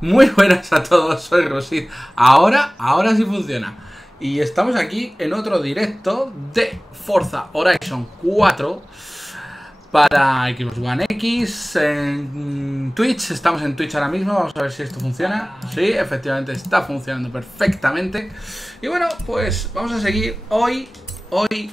Muy buenas a todos, soy Rosit. Ahora, ahora sí funciona. Y estamos aquí en otro directo de Forza Horizon 4 para Xbox One X en Twitch. Estamos en Twitch ahora mismo. Vamos a ver si esto funciona. Sí, efectivamente está funcionando perfectamente. Y bueno, pues vamos a seguir hoy. Hoy,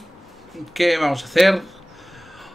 ¿qué vamos a hacer?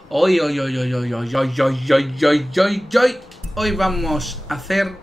Hoy, hoy, hoy, hoy, hoy, hoy, hoy, hoy, hoy, hoy, hoy, hoy, hoy vamos a hacer.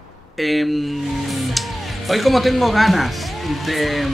Hoy, como tengo ganas de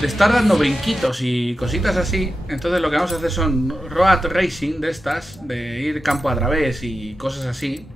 de estar dando brinquitos y cositas así, entonces lo que vamos a hacer son road racing de estas, de ir campo a través y cosas así.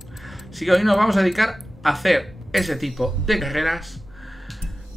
Así que hoy nos vamos a dedicar a hacer ese tipo de carreras.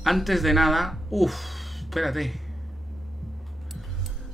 Antes de nada, uff, espérate.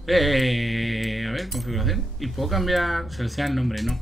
Eh, a ver, configuración. ¿Y puedo cambiar? Seleccionar el nombre, no.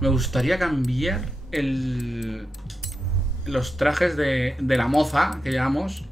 Me gustaría cambiar el, los trajes de, de la moza que llevamos.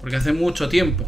Porque hace mucho tiempo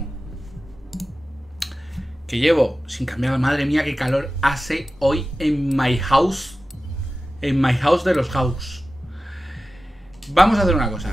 que llevo sin cambiar. Madre mía, qué calor hace hoy en my house. En my house de los house. Vamos a hacer una cosa.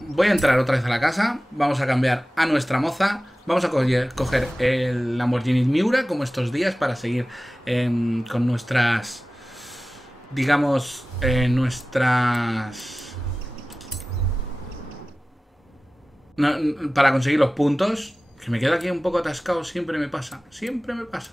Voy a entrar otra vez a la casa. Vamos a cambiar a nuestra moza. Vamos a coger, el Lamborghini Miura como estos días para seguir em, con nuestras... Digamos, eh, nuestras... para conseguir los puntos que me queda aquí un poco atascado, siempre me pasa. Siempre me pasa.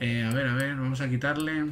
Eh, a ver, a ver, vamos a quitarle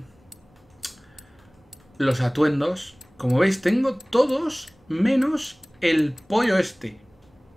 los atuendos. Como veis, tengo todos menos el pollo este.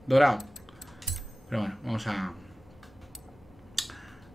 Dorado. Pero bueno, vamos a...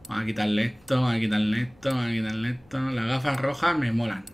Vamos a quitarle esto, vamos a quitarle esto, vamos a quitarle esto. Las gafas rojas me molan.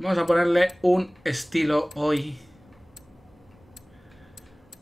Vamos a ponerle un estilo hoy.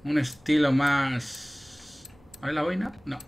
Un estilo más a ver la boina. No.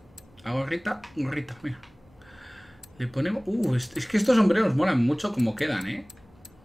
La gorrita. Gorrita, mira. Le ponemos... Uh, es, que estos sombreros molan mucho como quedan, ¿eh?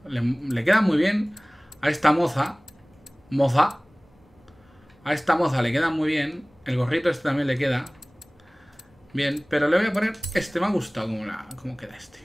Le, quedan muy bien a esta moza. Moza. A esta moza le queda muy bien. El gorrito este también le queda. Bien, pero le voy a poner... Este me ha gustado como, la, como queda este.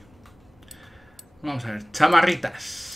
Vamos a ver. Chamarritas.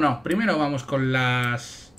No, primero vamos con las...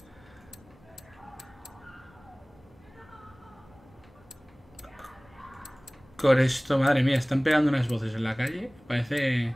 Con esto, madre mía, están pegando unas voces en la calle. Parece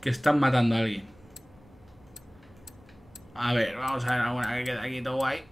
que están matando a alguien. A ver, vamos a ver alguna que quede aquí todo guay.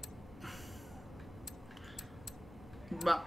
Va.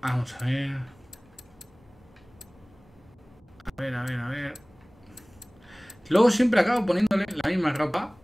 Vamos a ver. A ver, a ver, a ver. Luego siempre acabo poniéndole la misma ropa.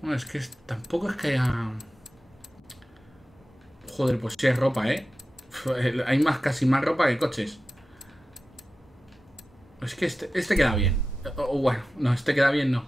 Bueno, es que tampoco es que haya... Joder, pues sí es ropa, ¿eh? Hay más, casi más ropa que coches. Es que este, este queda bien. O, bueno, no, este queda bien, no.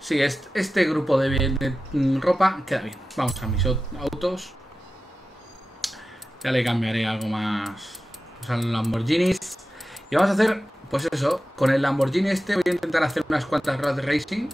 Sí, este, este grupo de, de, mm, ropa queda bien. Vamos a mis autos. Ya le cambiaré algo más. O sea, los Lamborghinis. Y vamos a hacer, pues eso, con el Lamborghini este voy a intentar hacer unas cuantas road racing.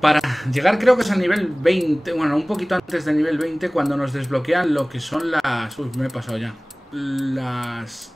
Para llegar creo que es al nivel 20, bueno, un poquito antes del nivel 20 cuando nos desbloquean lo que son las... Uy, me he pasado ya. Las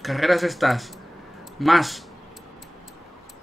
carreras estas más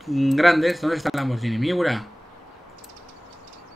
grandes. ¿Dónde está la Lamborghini Miura?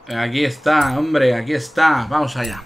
Aquí está, hombre, aquí está. Vamos allá.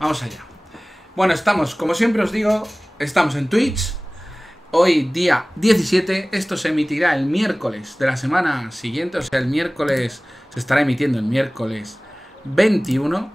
Vamos allá. Bueno, estamos, como siempre os digo, estamos en Twitch. Hoy día 17, esto se emitirá el miércoles de la semana siguiente, o sea, el miércoles, se estará emitiendo el miércoles 21.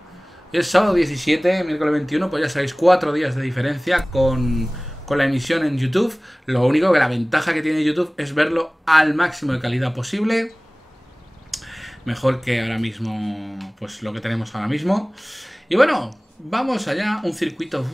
El sábado 17, miércoles 21, pues ya sabéis, cuatro días de diferencia con, con la emisión en YouTube. Lo único que la ventaja que tiene YouTube es verlo al máximo de calidad posible. Mejor que ahora mismo, pues lo que tenemos ahora mismo. Y bueno, vamos allá, un circuito,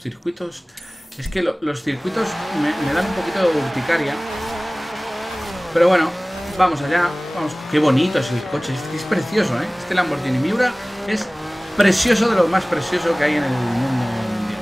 circuitos es que los circuitos me, dan un poquito de urticaria. Pero bueno, vamos allá. Vamos. Qué bonito es el coche. Es, precioso, ¿eh? Este Lamborghini Miura es precioso de lo más precioso que hay en el mundo mundial.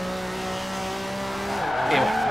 Y bueno.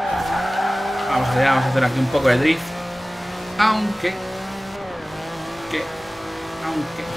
Vamos allá, vamos a hacer aquí un poco de drift. Aunque... Que... Aunque...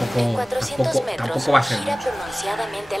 tampoco, tampoco, tampoco va a ser.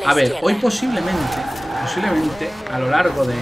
A ver, hoy posiblemente, posiblemente a lo largo de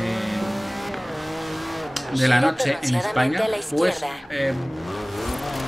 de la noche en España, pues eh,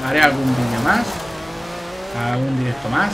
haré algún vídeo más, algún directo más.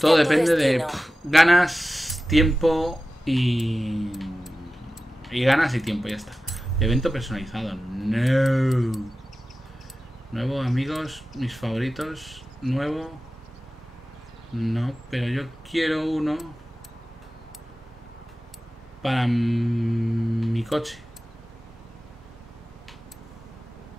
Todo depende de ganas, tiempo y y ganas y tiempo, ya está. Evento personalizado. No. Nuevo, amigos, mis favoritos. Nuevo. No, pero yo quiero uno para mi coche.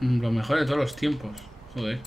Lo mejor de todos los tiempos. Joder.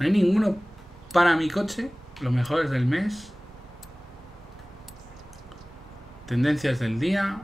No hay ninguno para mi coche. Los mejores del mes. Tendencias del día.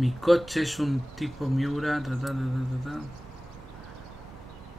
Mi coche es un tipo Miura.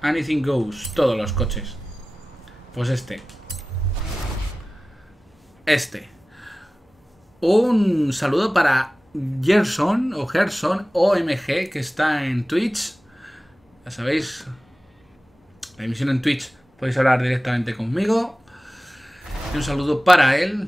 Anything goes. Todos los coches. Pues este. Este. Un saludo para Gerson o Gerson OMG que está en Twitch. Ya sabéis. La emisión en Twitch. Podéis hablar directamente conmigo. Y un saludo para él.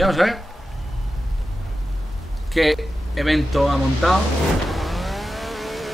Vamos a ver qué evento ha montado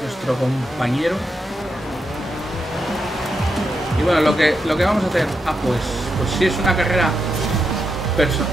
nuestro compañero. Y bueno, lo que, lo que vamos a hacer... Ah, pues, pues si es una carrera personal.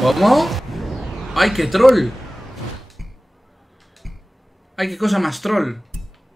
¿Cómo? ¡Ay, qué troll! ¡Ay, qué cosa más troll!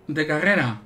De carrera.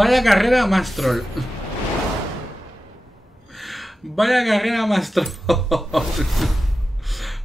Vaya carrera más troll. Vaya carrera más troll.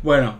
bueno.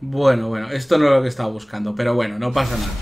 Bueno, bueno. Esto no es lo que estaba buscando. Pero bueno, no pasa nada.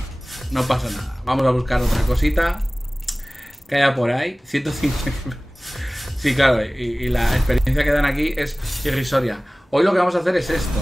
No pasa nada. Vamos a buscar otra cosita. Que haya por ahí. 150. Sí, claro. Y, la experiencia que dan aquí es irrisoria. Hoy lo que vamos a hacer es esto.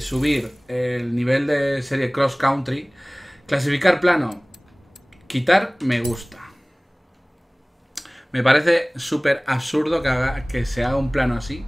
subir el nivel de serie cross country. Clasificar plano Quitar me gusta. Me parece súper absurdo que, haga, que se haga un plano así.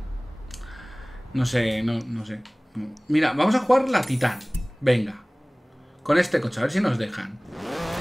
No sé, no, no sé. Mira, vamos a jugar la Titán. Venga. Con este coche, a ver si nos dejan.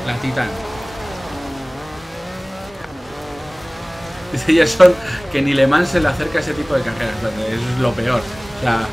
La Titán. Dice Jason que ni Le Mans se le acerca a ese tipo de carreras. Eso es lo peor. O sea,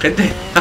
gente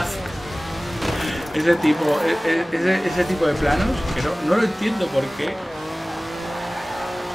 ese tipo, e, e, ese, tipo de planos, que no, lo entiendo por qué.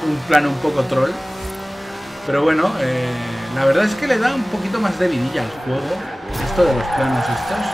Un plano un poco troll. Pero bueno, eh, la verdad es que le da un poquito más de vidilla al juego. Esto de los planos estos.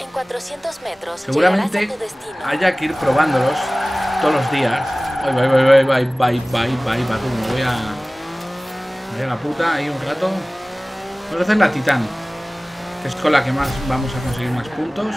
En 400 metros Seguramente haya que ir probándolos todos los días. Bye, bye, bye, bye, bye, bye, bye, Me voy a... Voy a la puta ahí un rato. Vamos a hacer la titán es con la que más vamos a conseguir más puntos.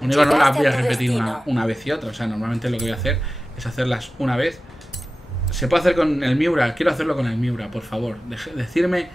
Único no la voy a repetir una, vez y otra. O sea, normalmente lo que voy a hacer es hacerlas una vez. Se puede hacer con el Miura. Quiero hacerlo con el Miura, por favor. decirme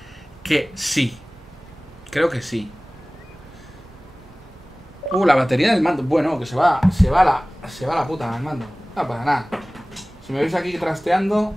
que sí. Creo que sí. Uh, la batería del mando. Bueno, que se va, se va la, se va la puta del mando. No para nada. Si me veis aquí trasteando,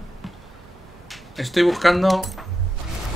estoy buscando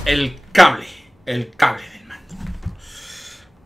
el cable. El cable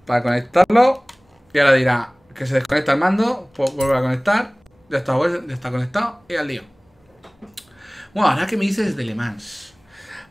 para conectarlo. Y ahora dirá que se desconecta el mando, pues volver a conectar. Ya está, ya está conectado y al lío. Bueno, ahora que me dices de Le Mans.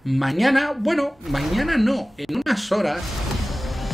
Mañana, bueno, mañana no, en unas horas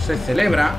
se celebra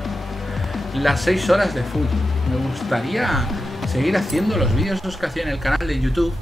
las 6 horas de fútbol. Me gustaría seguir haciendo los vídeos que hacía en el canal de YouTube.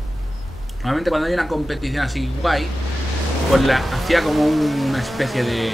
Normalmente cuando hay una competición así guay, pues la hacía como una especie de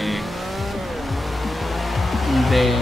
de...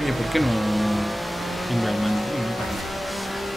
Oye, ¿por qué no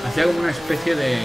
Hacía como una especie de...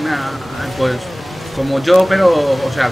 Una... Pues como yo, pero... O sea,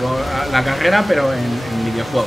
la carrera, pero en, en videojuego.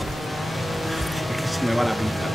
Es que se me va la pinta.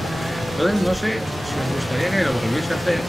Entonces no sé si les gustaría que lo volviese a hacer.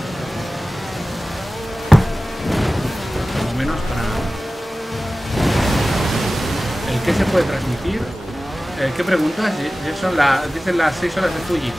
Por lo menos para... ¿El qué se puede transmitir? Eh, ¿Qué preguntas? Son la, dicen las 6 horas de Fuji.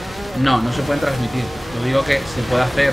No, no se pueden transmitir. Lo digo que se puede hacer,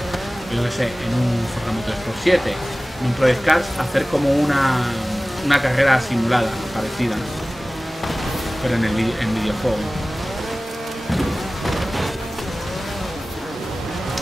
yo que sé, en un Forza Motorsport 7, en un Project Cars, hacer como una, una carrera simulada, parecida, pero en el en videojuego.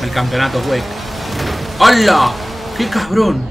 El campeonato Wake. ¡Hola! ¡Qué cabrón!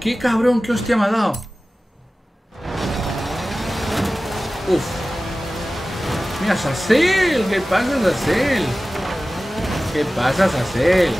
¡Qué cabrón! ¡Qué hostia me ha dado! ¿Qué pasa, Sacel? ¿Qué pasa, Sacel?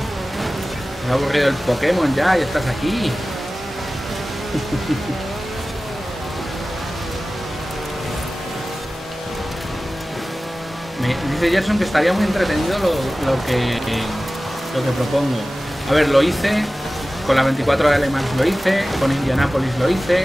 Me ha aburrido el Pokémon ya y estás aquí. Me dice Gerson que estaría muy entretenido lo, que, lo que propongo. A ver, lo hice con la 24 de Alemán lo hice, con Indianapolis lo hice.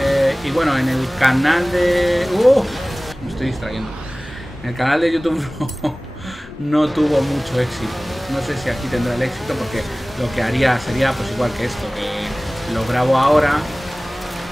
Eh, y bueno, en el canal de... ¡Uh! Me estoy distrayendo. El canal de YouTube no, tuvo mucho éxito. No sé si aquí tendrá el éxito porque lo que haría sería pues igual que esto, que lo grabo ahora,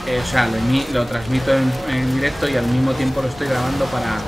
eh, o sea, lo, transmito en, directo y al mismo tiempo lo estoy grabando para,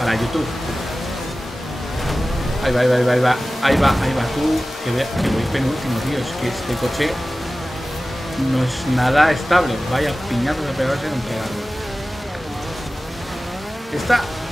para YouTube. Ahí va, ahí va, ahí va, ahí va, ahí va, ahí va tú, que, voy penúltimo, tío, es que este coche no es nada estable. Vaya piñazos a pegarse en pegarlo. Está...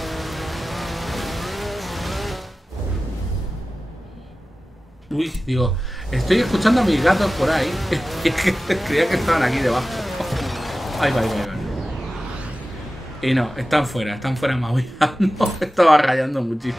Uy, digo, estoy escuchando a mis gatos por ahí. Creía que estaban aquí debajo. Ahí va, ahí. Y no, están fuera, están fuera maullando. Estaba rayando muchísimo.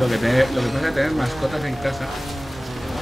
Lo que, tener, lo que pasa es tener mascotas en casa.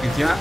Encima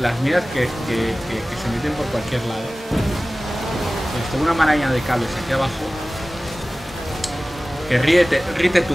las mías que, se meten por cualquier lado. Pues tengo una maraña de cables aquí abajo. Que ríete, ríete tú.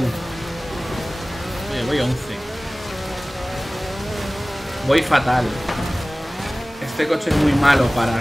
Oye, voy a 11. Voy fatal. Este coche es muy malo para,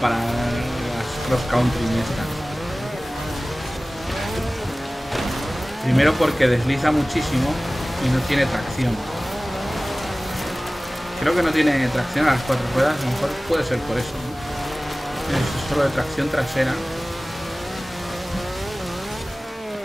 para las cross country estas. Primero porque desliza muchísimo y no tiene tracción. Creo que no tiene tracción a las cuatro ruedas, a lo mejor puede ser por eso. Es solo de tracción trasera.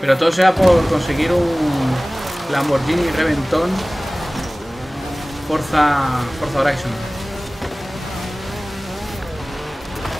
Pero todo sea por conseguir un Lamborghini Reventón Forza, Forza Horizon.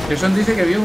Jason dice que vio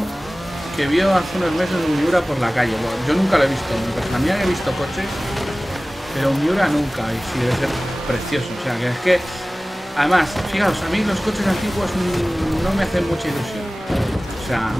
que vio hace unos meses un Miura por la calle. yo nunca lo he visto. A mí he visto coches, pero un Miura nunca. Y sí debe ser precioso. O sea, que es que Además, fijaos, a mí los coches antiguos no me hacen mucha ilusión. O sea,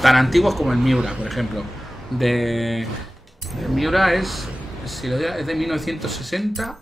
tan antiguos como el Miura, por ejemplo. De, el Miura es, si lo es de 1960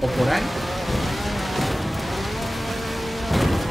o por ahí.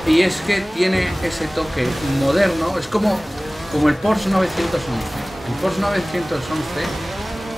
Y es que tiene ese toque moderno, es como, como el Porsche 911. El Porsche 911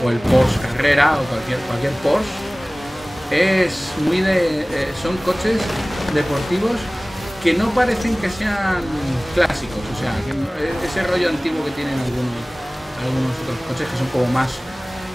o el Porsche Carrera o cualquier, cualquier Porsche es muy de... Eh, son coches deportivos que no parecen que sean clásicos, o sea, eh, ese rollo antiguo que tienen algunos, algunos otros coches que son como más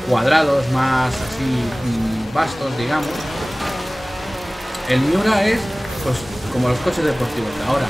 cuadrados, más así mm, vastos, digamos. El Miura es pues como los coches deportivos de ahora,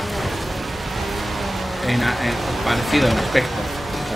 parecido en aspecto,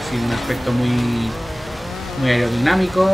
así un aspecto muy, muy aerodinámico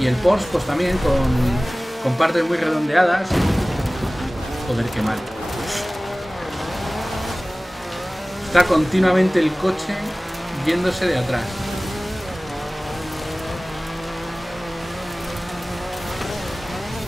y el Porsche pues también con con partes muy redondeadas. Joder, qué mal. Está continuamente el coche yéndose de atrás.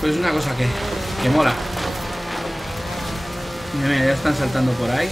Pues es una cosa que, que mola. Ya están saltando por ahí.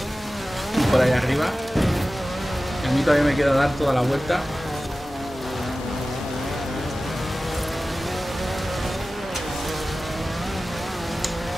Por ahí arriba. A mí todavía me queda dar toda la vuelta.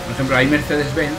Por ejemplo, hay Mercedes-Benz.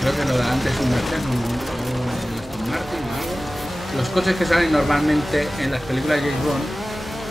Creo que lo de antes un Mercedes, un, Aston Martin o algo. Los coches que salen normalmente en las películas de James Bond,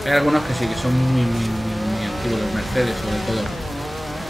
hay algunos que sí, que son muy, muy, muy, antiguos, los Mercedes sobre todo.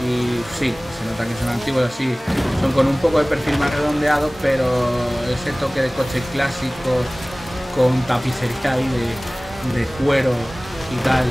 Y sí, se nota que son antiguos así, son con un poco de perfil más redondeado, pero ese toque de coche clásico con tapicería y de, de cuero y tal,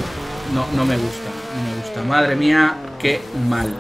no, no me gusta, No me gusta. Madre mía, qué mal.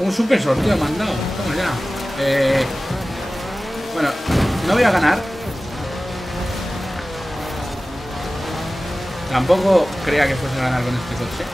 Un super sorteo me han dado. Toma ya. Eh, bueno, no voy a ganar. Tampoco creía que fuese a ganar con este coche.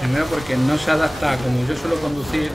Primero porque no se adapta como yo suelo conducir.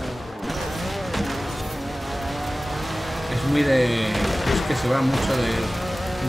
Es muy de... Es que se va mucho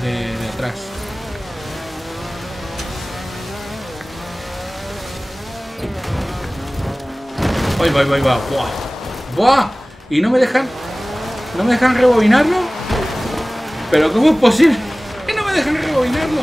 de, de, de atrás. Voy, voy, voy, va. Buah. Buah. Y no me dejan... ¿No me dejan rebobinarlo? ¿Pero cómo es posible? ¿Que no me dejan rebobinarlo?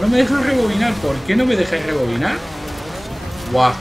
No me dejan rebobinar. ¿Por qué no me dejáis rebobinar? Buah.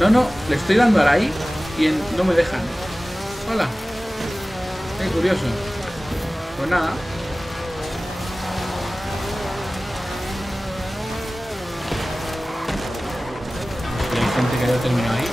No, no. Le estoy dando a la I y no me dejan. Hola. Qué curioso. Pues nada. Hay gente que haya terminado ahí.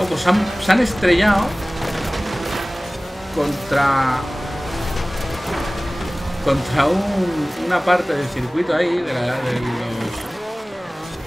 Oh, pues han- se han estrellado contra contra un- una parte del circuito ahí de, los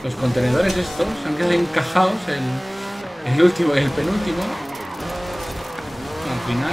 los contenedores estos han quedado encajados el, el último y el penúltimo. Al final.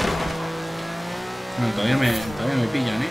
No, todavía me, todavía me pillan eh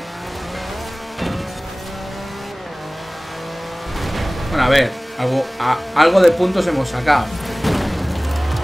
bueno a ver algo, a- algo de puntos hemos sacado.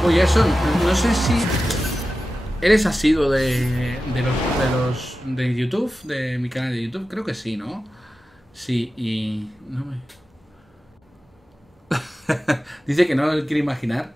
Oye, eso, no sé si eres asiduo de, de los de los de YouTube, de mi canal de YouTube, creo que sí, ¿no? Sí, y no me dice que no quiere imaginar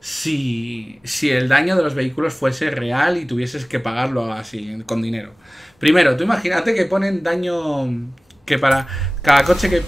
si si el daño de los vehículos fuese real y tuvieses que pagarlo así con dinero. Primero, tú imagínate que ponen daño que para cada coche que,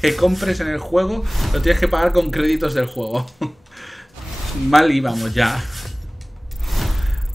que compres en el juego lo tienes que pagar con créditos del juego. Mal íbamos ya.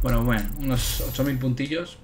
Bueno, bueno, unos 8.000 puntillos.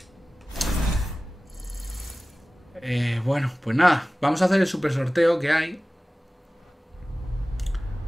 Eh, bueno, pues nada, vamos a hacer el super sorteo que hay.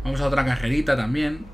Vamos a otra cajerita también.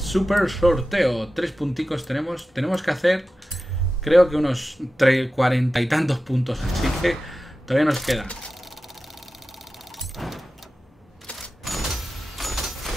Super sorteo. Tres punticos tenemos. Tenemos que hacer, creo que unos cuarenta y tantos puntos. Así que todavía nos queda.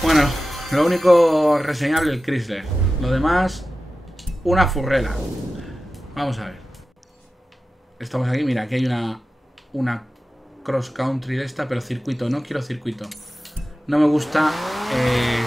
Bueno, lo único reseñable el Chrysler. Lo demás, una furrela. Vamos a ver. Estamos aquí, mira, aquí hay una, una cross country de esta, pero circuito. No quiero circuito. No me gusta... eh,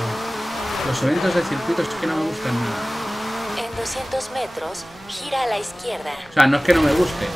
los eventos de circuito es que no me gustan nada. En 200 metros, gira a la izquierda. O sea, no es que no me guste.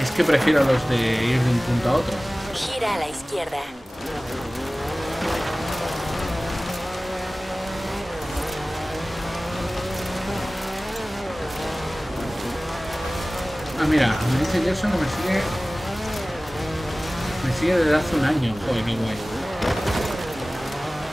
Es que prefiero los de ir de un punto a otro. Gira a la izquierda. Ah, mira, me dice Gerson que me sigue. Me sigue desde hace un año. Joder, qué guay.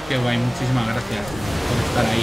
Qué guay, muchísimas gracias por estar ahí.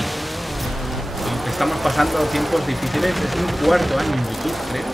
Aunque estamos pasando tiempos difíciles, es mi cuarto año en YouTube, creo.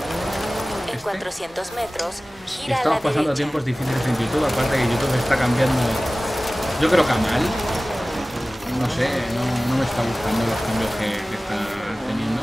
En Este. 400 metros, gira a la estamos pasando derecha. tiempos difíciles en YouTube, aparte que YouTube está cambiando. Yo creo que a mal. No sé, no, no me está gustando los cambios que, que está teniendo.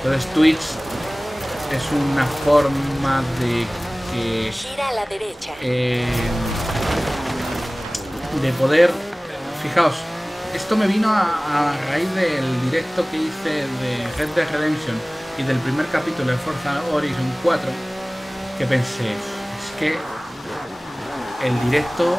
Entonces Twitch es una forma de que Gira a la derecha. eh, de poder fijaos esto me vino a, a raíz del directo que hice de Red Dead Redemption y del primer capítulo de Forza Horizon 4 que pensé es que el directo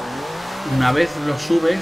una vez lo subes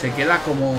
se queda como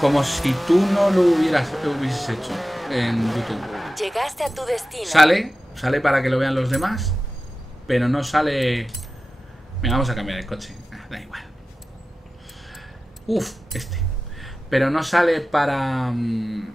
como si tú no lo hubieras hubieses hecho en YouTube Llegaste a tu destino. Sale, sale para que lo vean los demás, pero no sale... Venga, vamos a cambiar el coche. Ah, da igual. Uf, este. Pero no sale para... mm,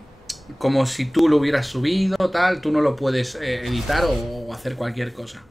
como si tú lo hubieras subido, tal, tú no lo puedes eh, editar o, hacer cualquier cosa.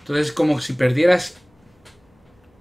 Entonces es como si perdieras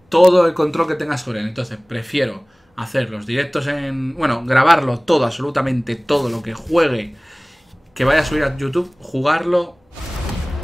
todo el control que tengas sobre él. Entonces prefiero hacer los directos en... Bueno, grabarlo todo, absolutamente todo lo que juegue que vaya a subir a YouTube, jugarlo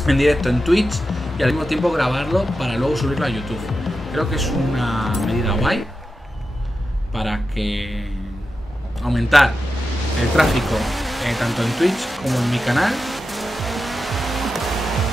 en directo en Twitch y al mismo tiempo grabarlo para luego subirlo a YouTube. Creo que es una medida guay para que aumentar el tráfico eh, tanto en Twitch como en mi canal.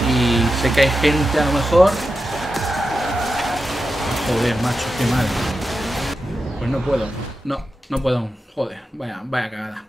Y sé que hay gente a lo mejor. Joder, macho, qué mal. Pues no puedo. No, no puedo. Joder, vaya, vaya cagada.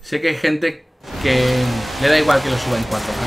Sé que hay gente que le da igual que lo suba en 4K.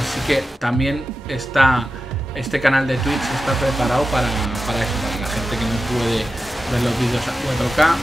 Así que también está este canal de Twitch está preparado para, para eso, para la gente que no puede ver los vídeos a 4K.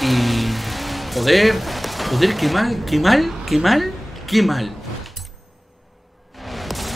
Y joder, joder, qué mal, qué mal, qué mal, qué mal.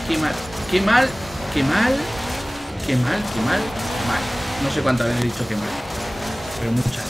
Qué mal, qué mal, qué mal, qué mal, qué mal, mal. No sé cuántas veces he dicho que mal, pero muchas.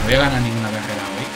No voy a ganar ninguna carrera hoy.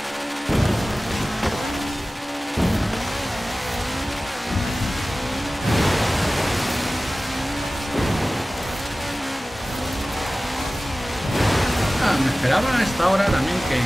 Ah, me esperaba a esta hora también que en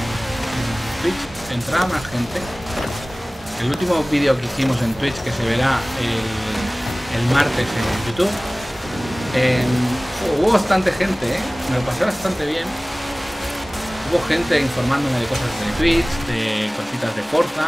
Twitch entrara más gente. El último vídeo que hicimos en Twitch que se verá el, el martes en YouTube. hubo bastante gente, ¿eh? me lo pasé bastante bien. Hubo gente informándome de cosas de Twitch, de cositas de Forza.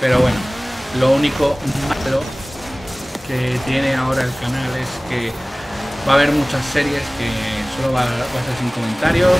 Pero bueno, lo único malo que tiene ahora el canal es que va a haber muchas series que solo va, va a ser sin comentarios.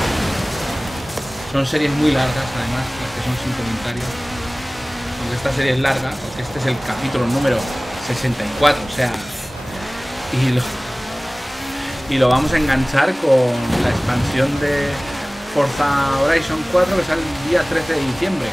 Son series muy largas además, las que son sin comentarios. Aunque esta serie es larga, porque este es el capítulo número 64, o sea, y lo, y lo vamos a enganchar con la expansión de Forza Horizon 4 que sale el día 13 de diciembre.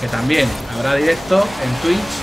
Que también habrá directo en Twitch.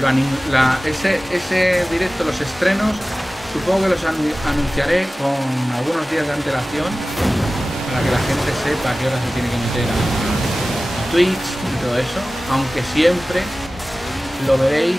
Lo la- ese, ese directo, los estrenos, supongo que los anu- anunciaré con algunos días de antelación para que la gente sepa qué hora se tiene que meter a, Twitch y todo eso. Aunque siempre lo veréis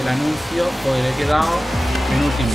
el anuncio, joder, he quedado en último.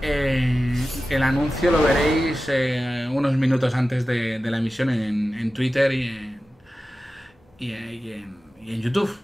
Eh, el anuncio lo veréis eh, unos minutos antes de, la emisión en, Twitter y en, y, en- y en, y en YouTube.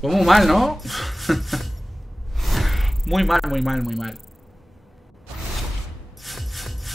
Pues muy mal, ¿no? muy mal, muy mal, muy mal.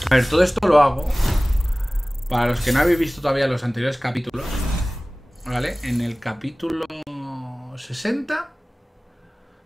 A ver, todo esto lo hago para los que no habéis visto todavía los anteriores capítulos. ¿Vale? En el capítulo 60.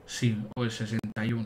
Sí, o el 61.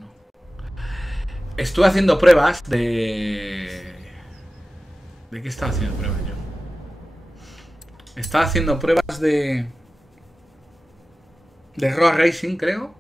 Estuve haciendo pruebas de... ¿De qué estaba haciendo pruebas yo? Estaba haciendo pruebas de... De Road Racing, creo.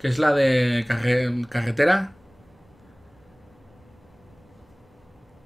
Que es la de carre- carretera.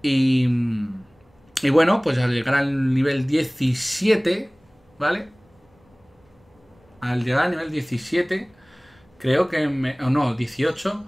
Y... Y bueno, pues al llegar al nivel 17, ¿vale? Al llegar al nivel 17, creo que. O no, 18,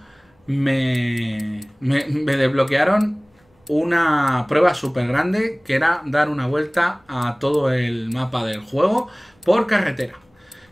me, me, me desbloquearon una prueba súper grande que era dar una vuelta a todo el mapa del juego por carretera.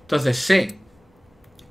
Entonces sé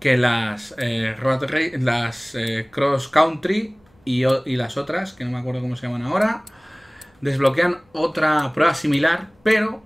que las, eh, road ra- las eh, cross country y las otras, que no me acuerdo cómo se llaman ahora, desbloquean otra prueba similar, pero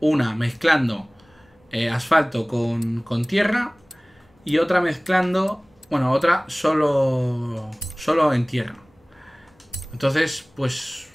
una mezclando eh, asfalto con, con tierra y otra mezclando, bueno, otra solo, solo en tierra. Entonces, pues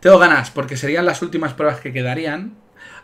tengo ganas porque serían las últimas pruebas que quedarían,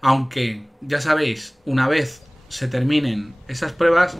aunque ya sabéis, una vez se terminen esas pruebas,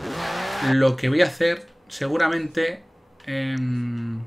lo que voy a hacer seguramente em,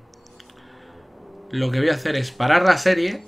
lo que voy a hacer es parar la serie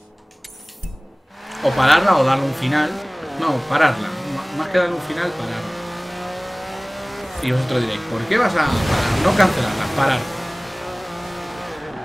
o pararla o darle un final. No, pararla. Más que darle un final, pararla. Y vosotros diréis, ¿por qué vas a parar? No cancelarla, parar.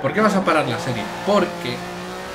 ¿Por qué vas a parar la serie? Porque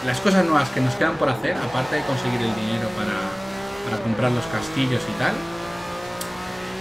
las cosas nuevas que nos quedan por hacer, aparte de conseguir el dinero para, para comprar los castillos y tal,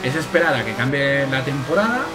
es esperar a que cambie la temporada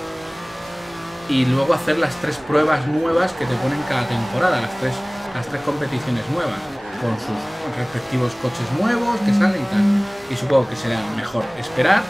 y luego hacer las tres pruebas nuevas que te ponen cada temporada, las tres, las tres competiciones nuevas, con sus respectivos coches nuevos que salen y tal. Y supongo que será mejor esperar.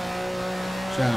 O sea,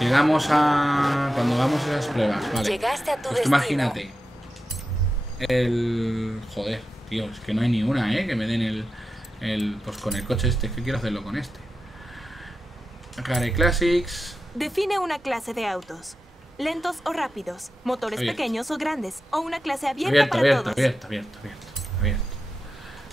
llegamos a. cuando hagamos esas pruebas, vale. Llegaste a tu Pues imagínate. el... Joder, tío, es que no hay ni una, ¿eh? Que me den el... el pues con el coche este, es que quiero hacerlo con este. Classics. Define una clase de autos. Lentos o rápidos, motores Abierto. pequeños o grandes, o una clase abierta Abierto, para abierto, todos. abierto, abierto, abierto, abierto.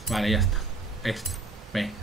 Vale, ya está. Esto. Venga.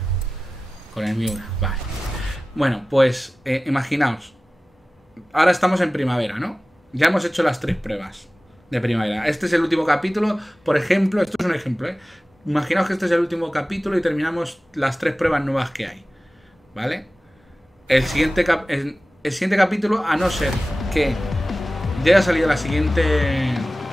Con el Miura. Vale. Bueno, pues eh, imaginaos. Ahora estamos en primavera, ¿no? Ya hemos hecho las tres pruebas de primavera. Este es el último capítulo. Por ejemplo, esto es un ejemplo, ¿eh? Imaginaos que este es el último capítulo y terminamos las tres pruebas nuevas que hay. ¿Vale? El siguiente, cap- el, siguiente capítulo, a no ser que ya haya salido la siguiente.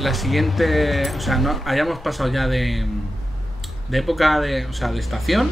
La siguiente. O sea, no hayamos pasado ya de. De época de. O sea, de estación.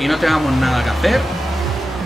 Y no tengamos nada que hacer.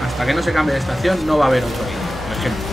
Hasta que no se cambie de estación, no va a haber otro vídeo, por ejemplo.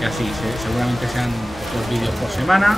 Y así, se- seguramente sean dos vídeos por semana.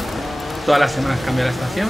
Todas las semanas cambia la estación.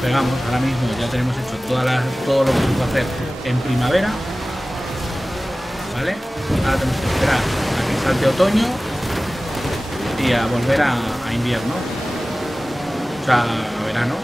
Pero vamos, ahora mismo ya tenemos hecho todas las- todo lo que se puede hacer en primavera. ¿Vale? Ahora tenemos que esperar a que salte otoño y a volver a, invierno. O sea, verano.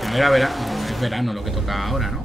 Primavera, verano. Es verano lo que toca ahora, ¿no?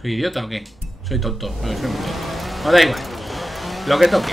¿Soy idiota o qué? Soy tonto. No, soy muy tonto. No da igual. Lo que toque.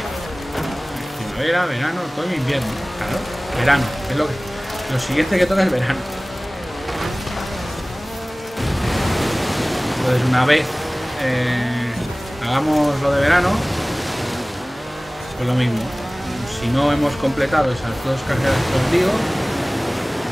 Primavera, verano, otoño, invierno. Claro, verano. Es lo que. Lo siguiente que toca es verano. Entonces una vez eh, hagamos lo de verano, pues lo mismo. Si no hemos completado esas dos carreras que os digo,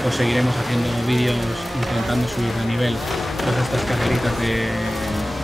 pues seguiremos haciendo vídeos intentando subir de nivel todas estas carreritas de,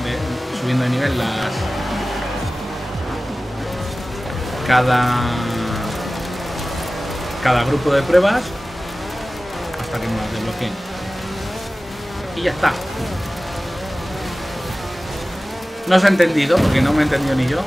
de- subiendo de nivel las cada cada grupo de pruebas hasta que nos desbloqueen y ya está no se ha entendido porque no me he entendido ni yo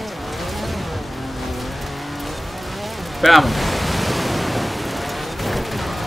pero vamos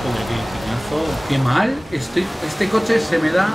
Joder, qué coñazo, qué mal. Estoy, este coche se me da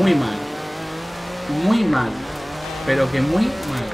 muy mal. Muy mal. Pero que muy mal.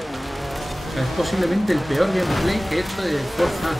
Es posiblemente el peor gameplay que he hecho de Forza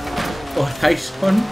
Horizon.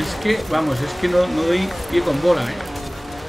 Es que, vamos, es que no, no doy pie con bola, eh.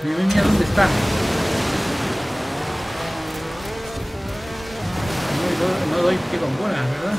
Mira, mira dónde está. No, no- doy pie con bola, ¿verdad?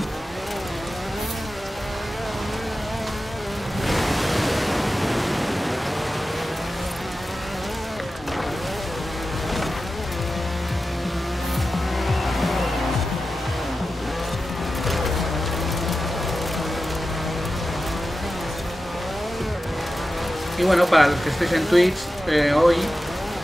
Bueno, para los que estéis en Twitch eh, hoy,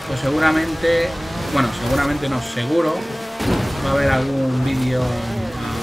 pues seguramente, bueno, seguramente no, seguro, va a haber algún vídeo ah,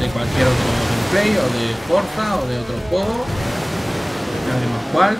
de cualquier otro gameplay o de Forza o de otro juego, ya veremos cuál.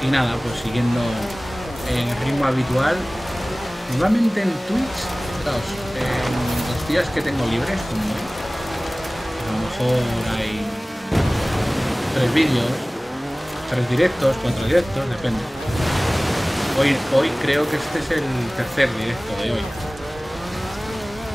Y nada, pues siguiendo el ritmo habitual. Normalmente en Twitch, los días que tengo libres, como a lo mejor hay tres vídeos, tres directos, cuatro directos, depende. Hoy, hoy creo que este es el tercer directo de hoy.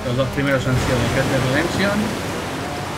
Los dos primeros han sido de Red Dead Redemption,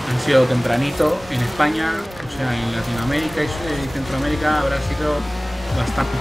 han sido tempranito en España, o sea, en Latinoamérica y Centroamérica habrá sido bastante,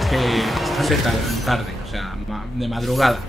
bastante tar- tarde, o sea, de madrugada.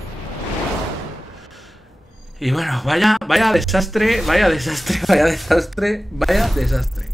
Y bueno, vaya, vaya desastre, vaya desastre, vaya desastre, vaya desastre.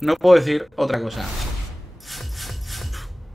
No puedo decir otra cosa.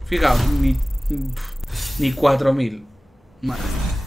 Fijaos, ni, ni 4000. Madre mía.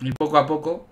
Y poco a poco.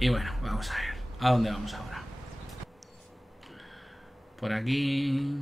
Y bueno, vamos a ver. ¿A dónde vamos ahora? Por aquí.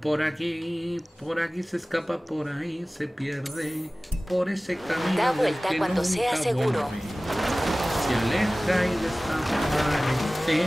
Por aquí, por aquí se escapa, por ahí se pierde, por ese camino. Da vuelta cuando sea seguro. vuelve. Se aleja y desaparece,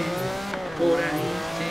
por ahí se.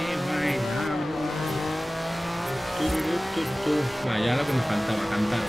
Tururututú. Vaya lo que me faltaba cantar,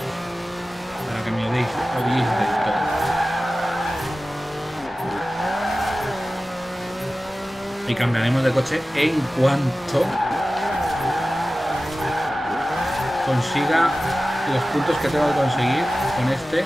para que me odiéis, odiéis del todo. Y cambiaremos de coche en cuanto consiga los puntos que tengo que conseguir con este.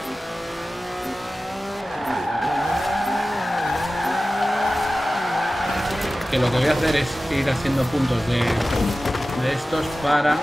Que lo que voy a hacer es ir haciendo puntos de, de estos para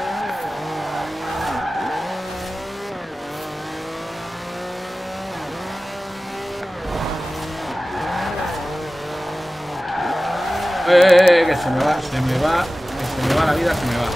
Eh, que se me va, se me va, que se me va la vida, se me va.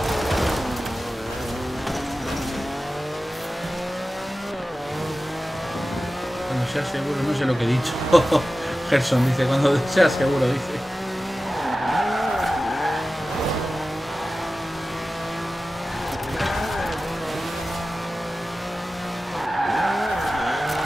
Cuando sea seguro, no sé lo que he dicho. Gerson dice, cuando sea seguro, dice.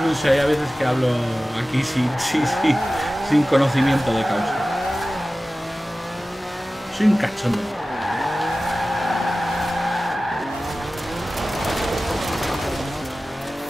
No sé, hay a veces que hablo aquí sin, sin conocimiento de causa. Soy un cachondo.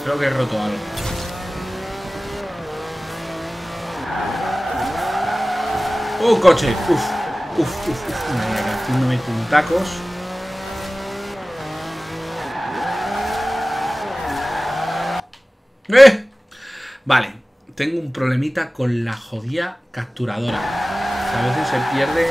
Creo que he roto algo. ¡Oh, coche! Uf, uf, uf, uf. Mía, que haciéndome puntacos. ¡Eh! Vale, tengo un problemita con la jodida capturadora. A veces se pierde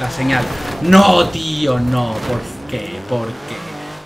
la señal. No, tío, no. ¿Por qué? ¿Por qué?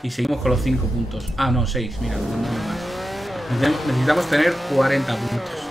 Y seguimos con los 5 puntos. Ah, no, 6. Mira, no más. Necesitamos tener 40 puntos.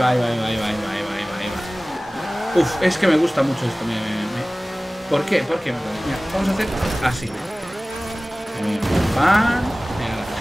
ahí Uf, es que me gusta mucho esto, ¿Por qué? ¿Por qué? Mira, vamos a hacer así.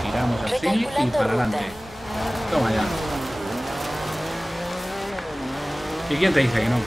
Giramos así y para adelante. Toma ya. ¿Y quién te dice que no?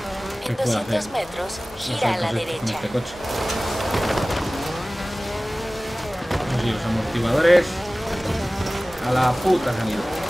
¿Qué en puedo hacer? metros, gira a la derecha. Este los amortiguadores. A la puta salida.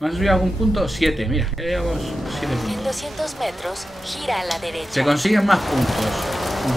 ¿Me has subido algún punto? 7, mira, ya llevamos 7 En puntos. 200 metros, gira a la derecha. Se consiguen más puntos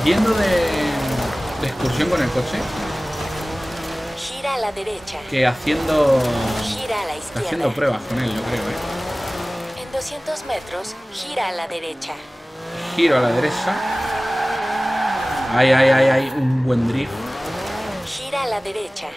yendo de, de excursión con el coche Gira a la derecha. que haciendo, Gira a la izquierda. haciendo pruebas con él, yo creo. ¿eh? En 200 metros, gira a la derecha. Giro a la derecha. Ahí, ahí, ahí, ahí, un buen drift. Gira a la derecha.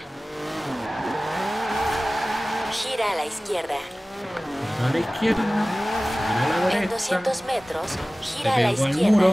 Gira a la izquierda. A la izquierda. A la En derecha. 200 metros, gira a la izquierda. muro.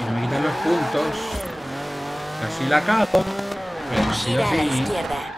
Y no me quitan los puntos. Casi la cago. Pero así, Gira a la así. izquierda.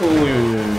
Uy, uy, uy.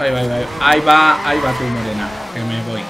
Ahí va, ahí va, ahí va, ahí va tu morena, que me voy.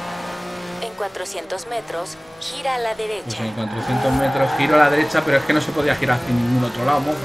En 400 metros, gira a la Pues derecha. en 400 metros giro a la derecha, pero es que no se podía girar hacia ningún otro lado, moza.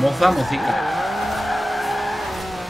Moza, mocica.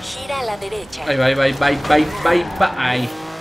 Gira a la derecha. Ahí va, ahí va, ahí va, ahí va, ahí va.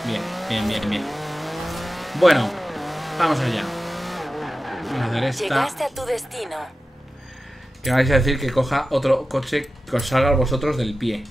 Bien, bien, bien, bien. Bueno, vamos allá. Vamos a hacer esta. Llegaste a tu destino. Que vais a decir que coja otro coche que os salga a vosotros del pie.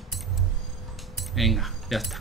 Venga, ya está.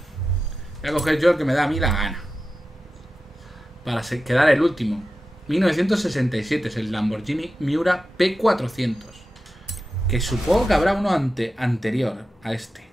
Voy a coger yo el que me da a mí la gana. Para quedar el último. 1967 es el Lamborghini Miura P400. Que supongo que habrá uno ante, anterior a este.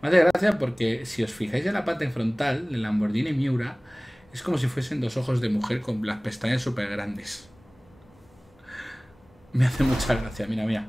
Me hace gracia porque si os fijáis en la parte frontal del Lamborghini Miura, es como si fuesen dos ojos de mujer con las pestañas súper grandes. Me hace mucha gracia, mira, mira.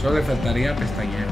Solo le faltaría pestañear.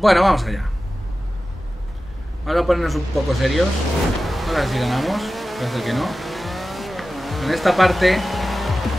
Bueno, vamos allá. Vamos a ponernos un poco serios. A ver si ganamos. Parece que no. En esta parte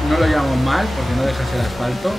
no lo llevamos mal porque no deja ser asfalto.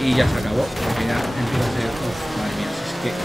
Y ya se acabó. Porque ya empieza a ser. Uf, madre mía, es que. Es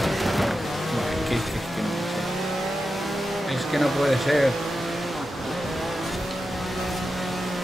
que, es que no puede ser. Es que no puede ser.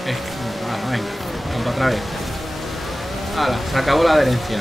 Es que. Bueno, venga. Otra vez. Hala, se acabó la adherencia.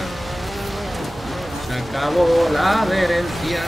Se acabó la adherencia.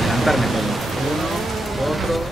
adelantarme todo. Uno, otro.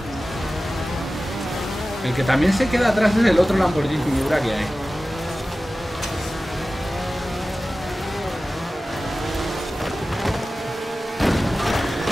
El que también se queda atrás es el otro Lamborghini Miura que hay.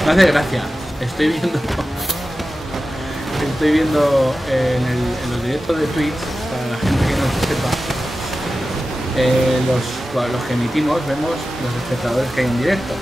Me hace gracia. Estoy viendo. Estoy viendo en, en los directos de Twitch, eh, los, los que emitimos, vemos los espectadores que hay en directo,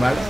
¿vale?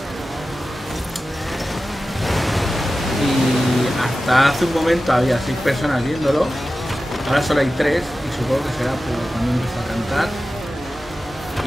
Y hasta hace un momento había seis personas viéndolo, ahora solo hay tres y supongo que será por cuando empezó a cantar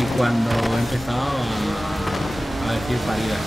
y cuando he empezado a, a decir paridas.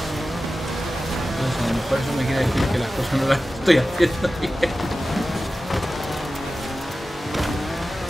Entonces, a lo mejor eso me quiere decir que las cosas no las estoy haciendo bien.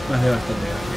Me hace bastante gracia.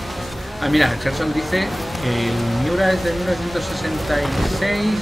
Ah, mira, Gerson dice que el Miura es de 1966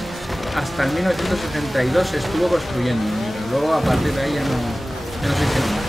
hasta el 1972 se estuvo construyendo Miura. Luego a partir de ahí ya no, ya no se hicieron más.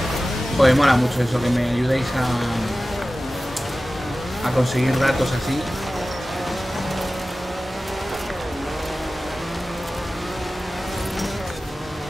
Joder, mola mucho eso, que me ayudéis a, a conseguir datos así.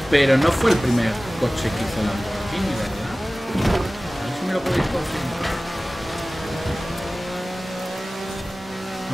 Pero no fue el primer coche que hizo Lamborghini, ¿verdad? A ver si me lo podéis confirmar.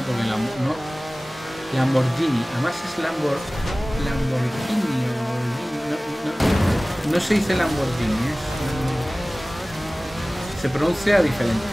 Porque la, no, Lamborghini, además es Lambor, Lamborghini, no, no, no se dice Lamborghini, es, se pronuncia diferente.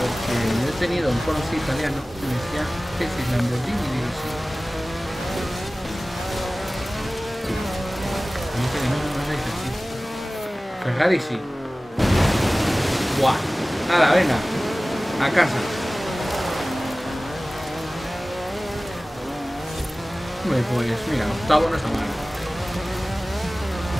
Porque yo he tenido un conocido italiano que me decía, ¿qué es Lamborghini? Digo, sí. No, no se dice así. Ferrari sí. Buah. Nada, venga. A casa. Hombre, pues mira, octavo no está mal.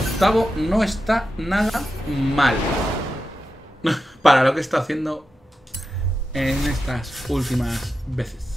Octavo no está nada mal. Para lo que está haciendo en estas últimas veces.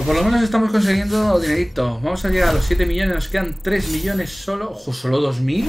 O por lo menos estamos consiguiendo dinerito. Vamos a llegar a los 7 millones. Nos quedan 3 millones solo. Ojo, ¿solo 2.000?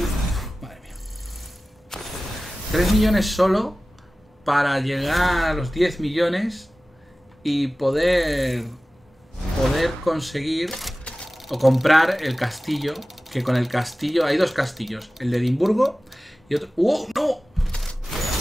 Madre mía. 3 millones solo para llegar a los 10 millones y poder poder conseguir o comprar el castillo. Que con el castillo hay dos castillos. El de Edimburgo y otro... ¡Oh, no!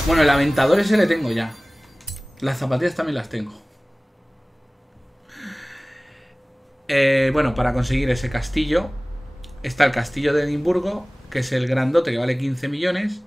Bueno, el aventador ese le tengo ya. Las zapatillas también las tengo. Eh, bueno, para conseguir ese castillo está el castillo de Edimburgo, que es el grandote que vale 15 millones.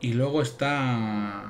Y luego está...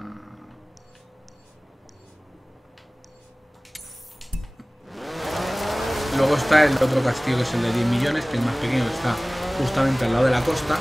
Luego está el otro castillo que es el de 10 millones, que es más pequeño, que está justamente al lado de la costa.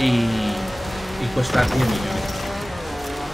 Y, y cuesta 10 millones.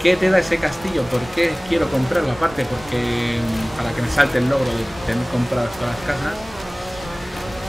¿Qué te da ese castillo? ¿Por qué quiero comprarlo? Aparte, porque mm, para que me salte el logro de tener compradas todas las casas,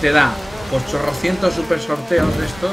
te da 800 super sorteos de estos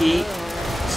y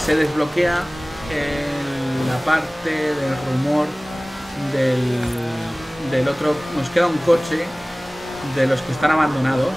se desbloquea en la parte del rumor del, del otro. Nos queda un coche de los que están abandonados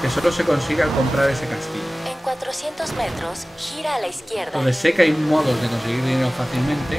que solo se consigue al comprar ese castillo. En 400 metros, gira a la izquierda. Donde sé que hay modos de conseguir dinero fácilmente.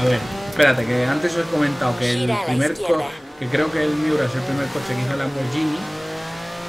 A ver, espérate, que antes os he comentado que el Gira primer que creo que el Miura es el primer coche que hizo Lamborghini.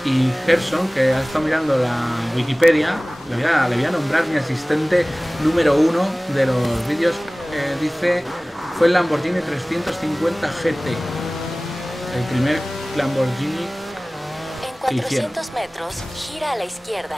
Y Gerson, que ha estado mirando la Wikipedia, le voy a, le voy a nombrar mi asistente número uno de los vídeos. eh, dice, fue el Lamborghini 350 GT. El primer Lamborghini? 400 metros, gira a la izquierda.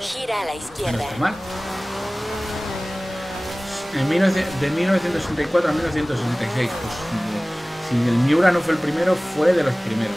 Gira a la No izquierda. está mal. En 1900 de 1964 a 1966. Pues si el Miura no fue el primero, fue de los primeros.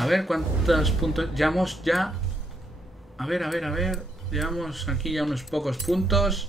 A ver cuántos puntos. Llevamos ya. A ver, a ver, a ver. Llevamos aquí ya unos pocos puntos.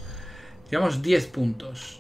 Llevamos 10 puntos.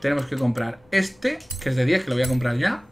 Tenemos que comprar este, que es de 10, que lo voy a comprar ya.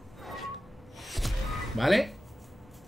¿Vale?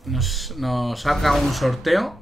Nos, nos saca un sorteo.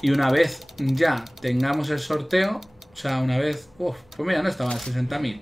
Y una vez ya tengamos el sorteo, o sea, una vez... Uf, pues mira, no estaba a 60.000.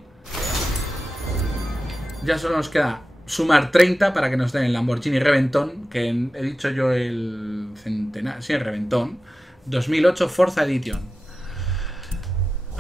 Ya solo nos queda sumar 30 para que nos den el Lamborghini Reventón, que he dicho yo el centenar, sí, el Reventón, 2008 Forza Edition.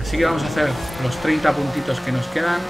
Así que vamos a hacer los 30 puntitos que nos quedan.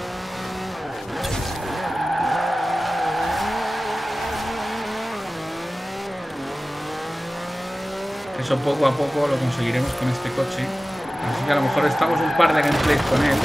Eso poco a poco lo conseguiremos con este coche. Así que a lo mejor estamos un par de gameplays con él.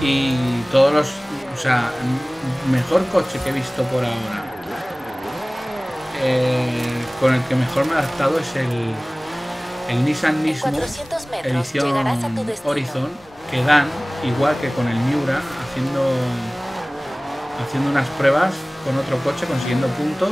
Y todos los... O sea, mejor coche que he visto por ahora. eh, con el que mejor me he adaptado es el, el Nissan En Nismo 400 metros edición a tu. Horizon que dan igual que con el Miura haciendo haciendo unas pruebas con otro coche consiguiendo puntos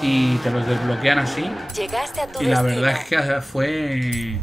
y te los desbloquean así Llegaste a tu y la destino. verdad es que fue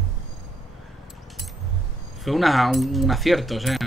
fue una, un acierto o sea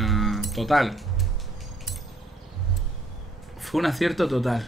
total fue un acierto total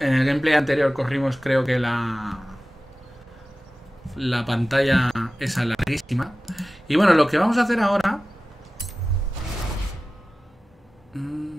en el gameplay anterior corrimos creo que la la pantalla esa larguísima y bueno lo que vamos a hacer ahora mm,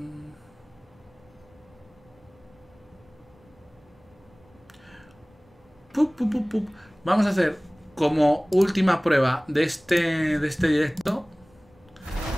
vamos a hacer como última prueba de este de este directo.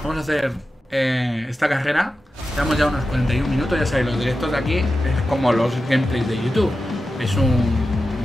Vamos a hacer eh, esta carrera Llevamos ya unos 41 minutos, ya sabéis, los directos de aquí es como los gameplays de YouTube. Es un.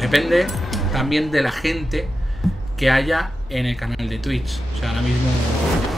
Depende también de la gente que haya en el canal de Twitch. O sea, ahora mismo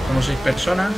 somos 6 personas.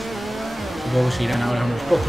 Supongo que se irán ahora unos pocos.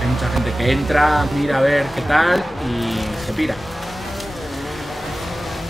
Hay mucha gente que entra, mira a ver qué tal y se pira.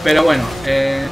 Pero bueno, eh,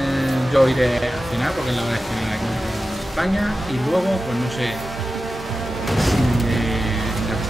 yo iré a cenar porque es la hora de cenar aquí en España y luego, pues no sé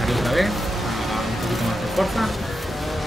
otra vez a un poquito más de fuerza.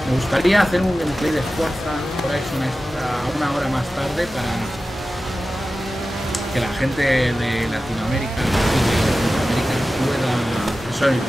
Me gustaría hacer un gameplay de fuerza por ahí una, una hora más tarde para que la gente de Latinoamérica y de Centroamérica pueda, que sois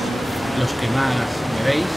los que más me veis,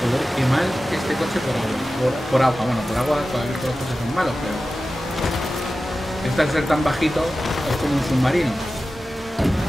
poder quemar este coche por agua. Por, por agua, bueno, por agua todavía todos los coches son malos, pero este al ser tan bajito es como un submarino.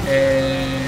Eh,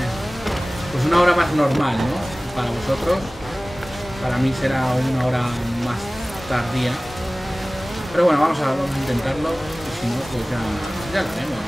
pues una hora más normal, ¿no? Para vosotros. Para mí será una hora más tardía. Pero bueno, vamos a, intentarlo. Y si no, pues ya, ya lo haremos.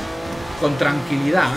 Con tranquilidad.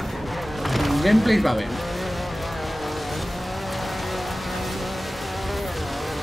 Gameplays va a haber.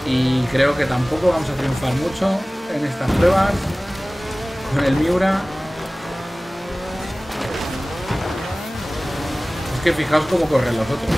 Y creo que tampoco vamos a triunfar mucho en estas pruebas. Con el Miura. Que fijaos cómo corren los otros.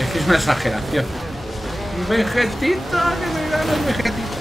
Es que es una exageración. Vegetita, que me gana el vegetita.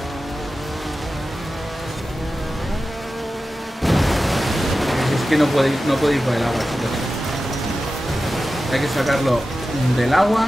Es que no puede, ir- no puede ir por el agua, chicos. Hay que sacarlo del agua.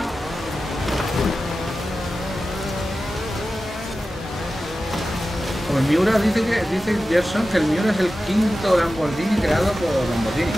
Como el Miura dice que dice Gerson que el Miura es el quinto Lamborghini creado por Lamborghini.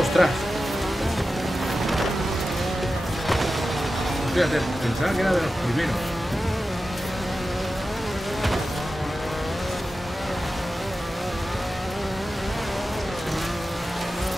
¡Ostras! Fíjate, pensaba que era de los primeros.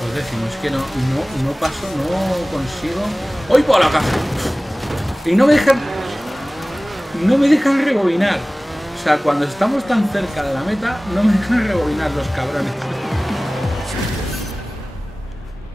Pues décimo, es que no, no, no paso, no consigo. ¡Hoy por la casa! Y no me dejan. No me dejan rebobinar. O sea, cuando estamos tan cerca de la meta, no me dejan rebobinar los cabrones.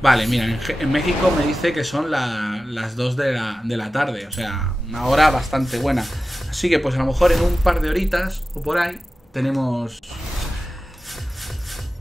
Vale, mira, en, México me dice que son la- las 2 de la, de la tarde, o sea, una hora bastante buena. Así que pues a lo mejor en un par de horitas o por ahí tenemos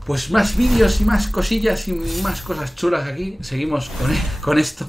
pues más vídeos y más cosillas y más cosas chulas aquí. Seguimos con, con esto.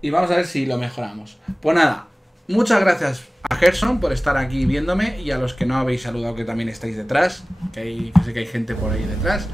Y vamos a ver si lo mejoramos. Pues nada, muchas gracias a Gerson por estar aquí viéndome y a los que no habéis saludado que también estáis detrás, que, hay- que sé que hay gente por ahí detrás.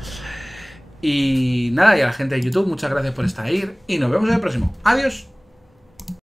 Y nada, y a la gente de YouTube, muchas gracias por estar ahí y nos vemos en el próximo. Adiós.